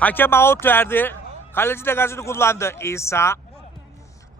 Hakem out verdi. Kaleci de gazını kullandı. İsa.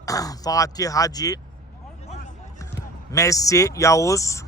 Fatih Hacı. Messi, Yavuz.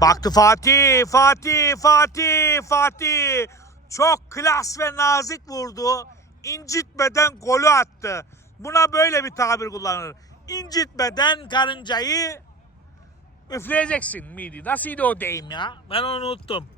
Baktı Fatih, Fatih, Fatih, Fatih. Çok klas ve nazik vurdu. İncitmeden golü attı. Buna böyle bir tabir kullanılır. İncitmeden karıncayı üfleyeceksin miydi? Nasılydı o deyim ya? Ben onu unuttum.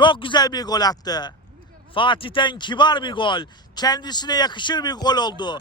Çok güzel bir gol attı. Fatih'ten kibar bir gol. Kendisine yakışır bir gol oldu.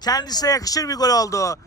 Kendisine yakışır bir gol oldu.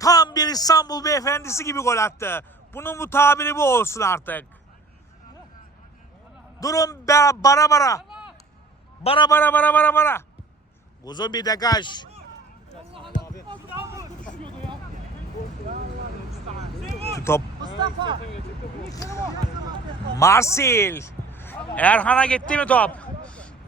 Tam bir İstanbul beyefendisi gibi gol attı. Bunun mutabiri bu olsun artık. Durum bara bara. Bara bara bara bara bara. Uzun bir degaj. Top. Marsil. Erhan'a gitti mi top?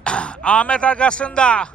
Ahmet arkasında.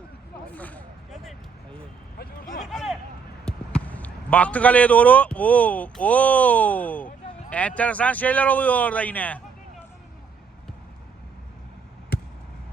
Baktı kaleye doğru. Oo, oo. Enteresan şeyler oluyor orada yine.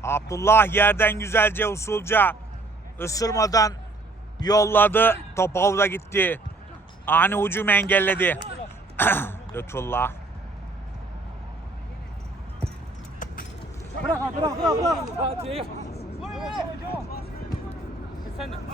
Abdullah yerden güzelce usulca ısırmadan yolladı. Top avuda gitti. Ani hücumu engelledi. Lütfullah.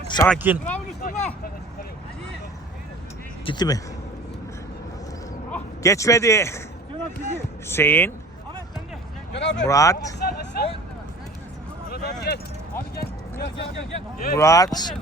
Sakin. Gitti mi? Geçmedi. Hüseyin. Murat. Murat.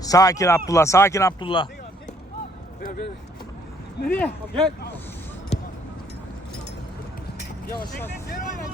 Sakin Abdullah, sakin Abdullah.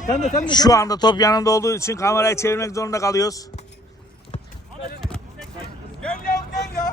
Sen de sen de. Şu anda top yanında olduğu için kamerayı çevirmek zorunda kalıyoruz.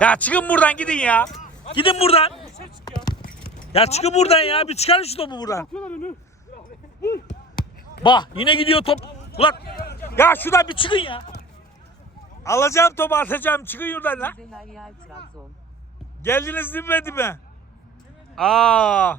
Ya çıkın buradan gidin ya. Gidin buradan. Ya çıkın buradan ya. Bir çıkarın şu topu buradan. Bak yine gidiyor top. Ulan ya şuradan bir çıkın ya. Alacağım topu atacağım. Çıkın şuradan lan. Geldiniz dinmedi mi? Aa.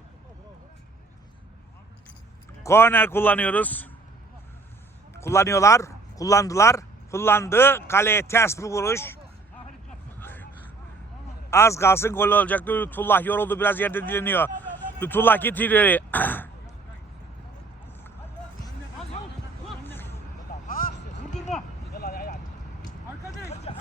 Korner kullanıyoruz. Kullanıyorlar. Kullandılar. Kullandı. Kaleye ters bir vuruş. Az kalsın gol olacaktı. Lütfullah yoruldu biraz yerde dileniyor. Lütfullah git ileri.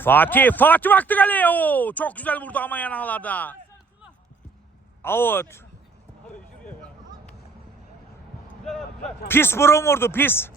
Fatih, Fatih baktı kaleye. Oo, çok güzel vurdu ama yanağlarda. Out. Pis burun vurdu, pis.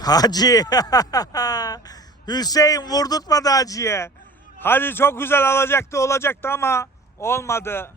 Hacı. Hüseyin vurdurtmadı Hacı'ya. Hacı çok güzel alacaktı olacaktı ama olmadı.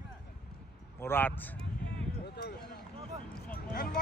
Murat. Gel bak gel baba gel.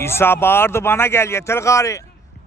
İsa bağırdı bana gel yeter gari.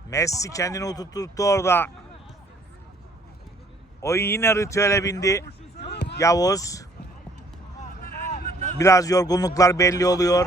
Messi kendini oturttu orada. Oyun yine ritüele bindi. Yavuz. Biraz yorgunluklar belli oluyor.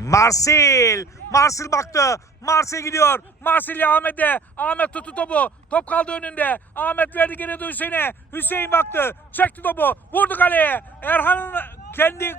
Marsil. Marsil baktı. Marsil gidiyor. Marsilya Ahmet'e. Ahmet tuttu topu. Top kaldı önünde. Ahmet verdi geri Hüseyin'e. Hüseyin baktı. Çekti topu. Vurdu kaleye. Erhan'ın kendi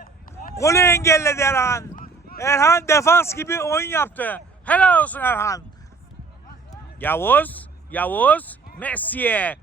golü engelledi Erhan. Erhan defans gibi oyun yaptı. Helal olsun Erhan. Yavuz. Yavuz. Messi'ye.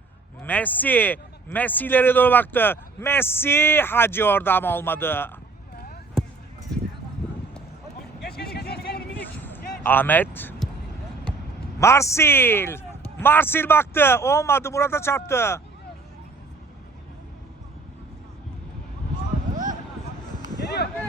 Messi. Messi ileri doğru baktı. Messi Hacı orada ama olmadı. Ahmet. Marsil. Marsil baktı. Olmadı. Murat'a çarptı.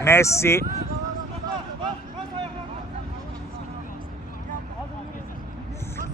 Messi.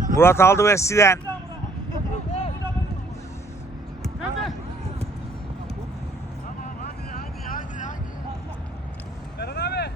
Murat aldı Messi'den. Eren abi.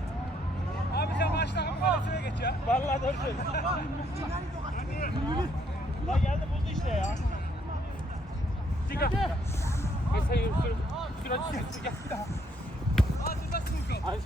Abi sen takımı kalesine geç ya. Vallahi doğru söylüyorsun. Lan geldi buldu işte ya. Çık. Hadi sen yürü sür. Sür hadi sür. Sür gel bir daha. Aynı şekilde ara ben.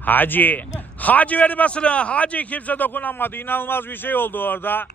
Hacı. Hacı verdi basını. Hacı kimse dokunamadı. İnanılmaz bir şey oldu orada.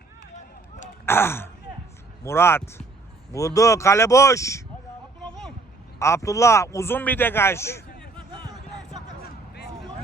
Murat. Buldu. Kale boş. Abdullah uzun bir degaj.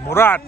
Murat.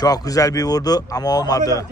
Çok güzel bir vurdu ama olmadı.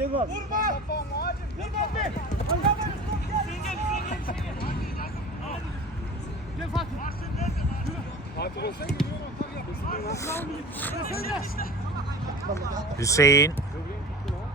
Hüseyin.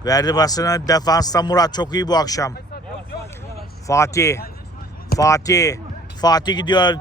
Verdi basını. Defansta Murat çok iyi bu akşam. Fatih. Fatih. Fatih gidiyor.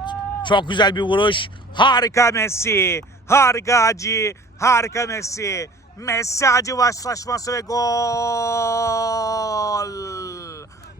Çok güzel bir vuruş. Harika Messi. Harika Hacı. Harika Messi. Messi Hacı başlaşması ve gol.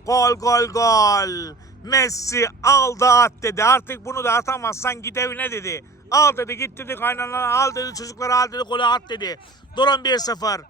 Gol gol gol. Messi aldı at dedi. Artık bunu da atamazsan git dedi. Al dedi git dedi kaynanana al dedi çocuklara al dedi golü at dedi. Durum 1-0.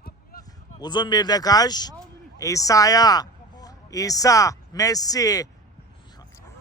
Uzun bir dekaj. İsa'ya. İsa, Messi.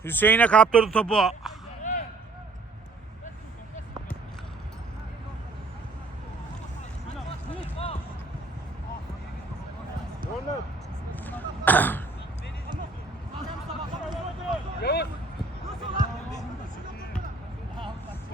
Hüseyin'e kaptırdı topu.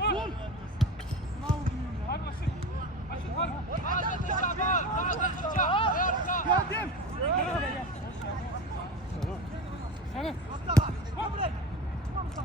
Yavuz. Hadi başın. Başın hadi.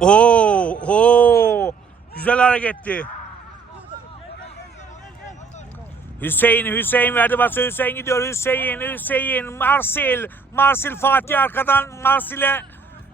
Oo, oo. Güzel hareketti. Hüseyin, Hüseyin verdi bası Hüseyin gidiyor. Hüseyin, Hüseyin, Marsil, Marsil Fatih arkadan Marsil'e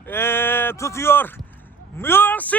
eee, tutuyor. Marsil!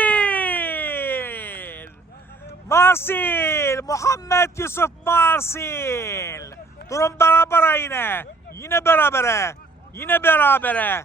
Marsil! Muhammed Yusuf Marsil! Durum berabere yine. Yine berabere. Yine berabere.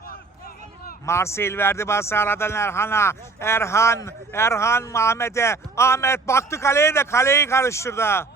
Marsil verdi bası aradan Erhan'a. Erhan, Erhan Ahmet'e. Ahmet baktı kaleye de kaleyi karıştırdı.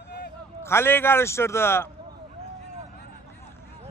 Kaleyi karıştırdı.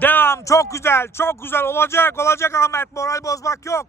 Devam çok güzel çok güzel olacak olacak Ahmet moral bozmak yok.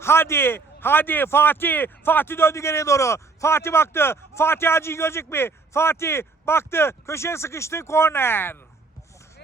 Hadi hadi Fatih Fatih döndü geriye doğru. Fatih baktı. Fatih Hacı'yı görecek mi? Fatih baktı köşeye sıkıştı korner.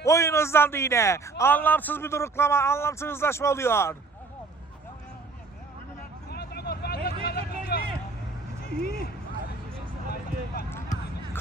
Oyun hızlandı yine. Anlamsız bir duruklama, anlamsız hızlaşma oluyor.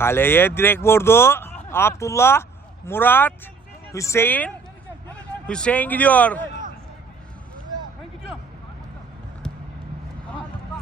Kaleye direkt vurdu. Abdullah, Murat, Hüseyin. Hüseyin gidiyor.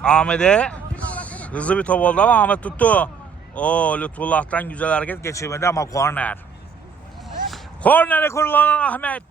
Ahmet'e hızlı bir top oldu ama Ahmet tuttu. O Lütfullah'tan güzel hareket geçirmedi ama korner. Kornere kullanan Ahmet.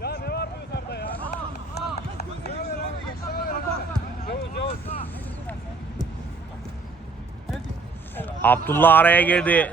Ya ne var bu yukarıda ya? Yavuz Yavuz. Abdullah araya girdi.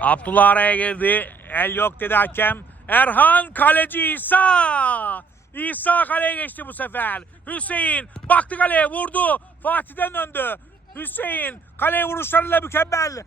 Abdullah araya girdi. El yok dedi hakem. Erhan kaleci İsa. İsa kaleye geçti bu sefer. Hüseyin baktı kaleye vurdu. Fatih'ten döndü. Hüseyin kaleye vuruşlarıyla mükemmel.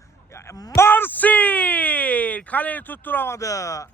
Marsil kaleyi tutturamadı.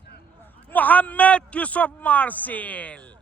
Muhammed Yusuf Marsil.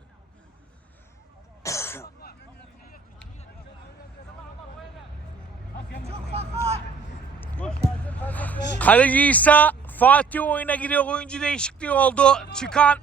Kaleci İsa Fatih oyuna giriyor. Oyuncu değişikliği oldu. Çıkan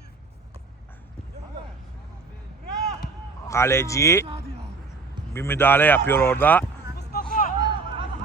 kaleci bir müdahale yapıyor orada.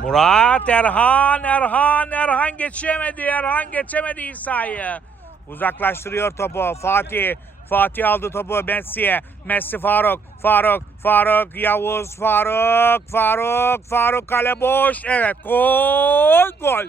Murat Erhan Erhan Erhan geçemedi. Erhan geçemedi İsa'yı. Uzaklaştırıyor topu. Fatih Fatih aldı topu Messi'ye. Messi Faruk. Faruk. Faruk. Yavuz. Faruk. Faruk. Faruk kale boş. Evet. Gol. Gol.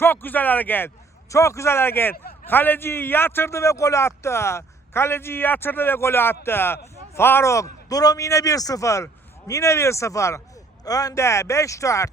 Çok güzel hareket. Çok güzel hareket. Kaleciyi yatırdı ve gol attı. Kaleciyi yatırdı ve gol attı. Faruk. Durum yine 1-0. Yine 1-0. Önde 5-4.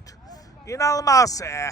İnanılmaz. Eh.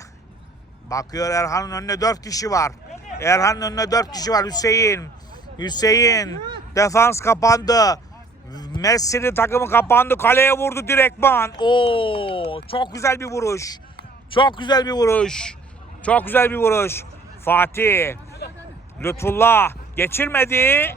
Bakıyor Erhan'ın önünde 4 kişi var. Erhan'ın önünde 4 kişi var. Hüseyin. Hüseyin. Defans kapandı. Messi'nin takımı kapandı. Kaleye vurdu direktman. Oo, çok güzel bir vuruş. Çok güzel bir vuruş. Çok güzel bir vuruş. Fatih. Lütfullah geçirmedi.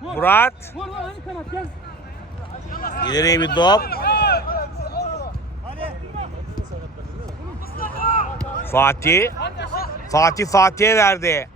Murat ileriye bir top. Fatih. Fatih Fatih'e verdi.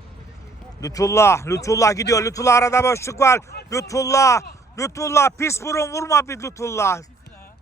Lütfullah, Lütfullah gidiyor. Lütfullah arada boşluk var. Lütfullah, Lütfullah pis burun vurma bir Lütfullah.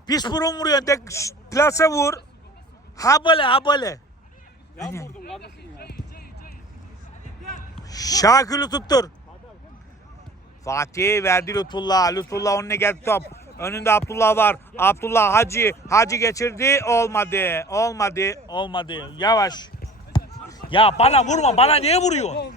Pis burun vuruyor. De, plase vur. Ha böyle ha böyle. Ya. Şakir'i tuttur. Fatih verdi Lütfullah. Lütfullah önüne geldi top. Önünde Abdullah var. Abdullah Hacı. Hacı geçirdi. Olmadı. Olmadı. Olmadı. Yavaş. Ya bana vurma. Bana niye vuruyorsun?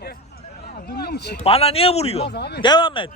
Bana niye vuruyor? Devam et.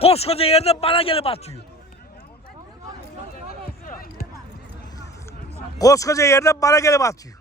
Koskoca yerden bana gelip atıyor. Koskoca yerden bana gelip atıyor.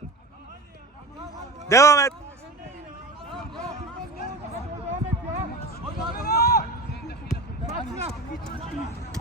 Devam et.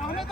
Ahmet.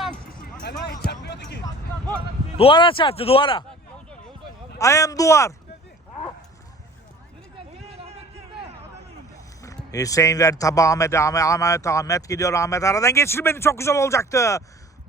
Duvara çarptı duvara. I am duvar. Hüseyin verdi tabi Ahmet'e. Ahmet, Ahmet, Ahmet gidiyor. Ahmet aradan geçirmedi. Çok güzel olacaktı.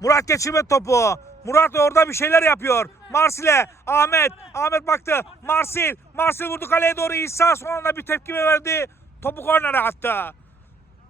Murat geçirmedi topu. Murat orada bir şeyler yapıyor. Marsil'e. Ahmet. Ahmet baktı. Marsil. Marsil vurdu kaleye doğru. İsa sonra bir tepkime verdi. Topu kornere attı.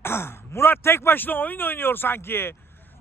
Murat tek başına oyun oynuyor sanki.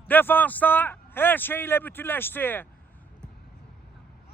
Defansta her şeyle bütünleşti.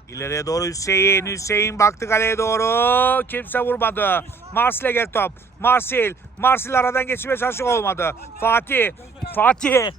İleriye doğru Hüseyin. Hüseyin baktı kaleye doğru. Kimse vurmadı. Marsil'e gel top. Marsil. Marsil aradan geçmeye çalışıyor olmadı. Fatih. Fatih.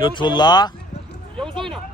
Lütfullah. Yavuz oyna.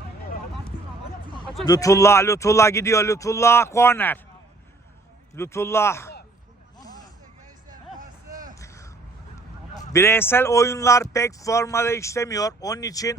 Lütfullah. Lütfullah gidiyor. Lütfullah. Korner. Lütfullah. Bireysel oyunlar pek formada işlemiyor. Onun için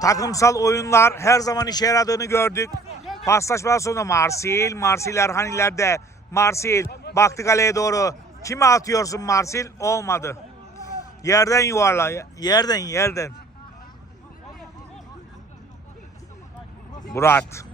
takımsal oyunlar her zaman işe yaradığını gördük. Paslaşmadan sonra Marsil, Marsil Erhan ileride. Marsil baktı kaleye doğru. Kime atıyorsun Marsil? Olmadı. Yerden yuvarla. Yerden yerden. Murat.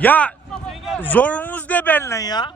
Ya zorunuz ne benimle ya?